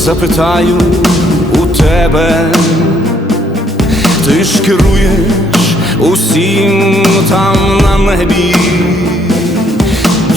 запитаю у тебе. Ти ж керуєш усім там на небі,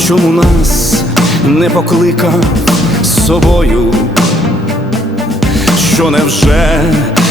чому нас не покликав з собою, що невже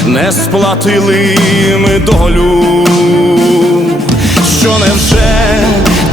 не сплатили ми долю, що невже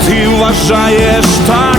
ти вважаєш так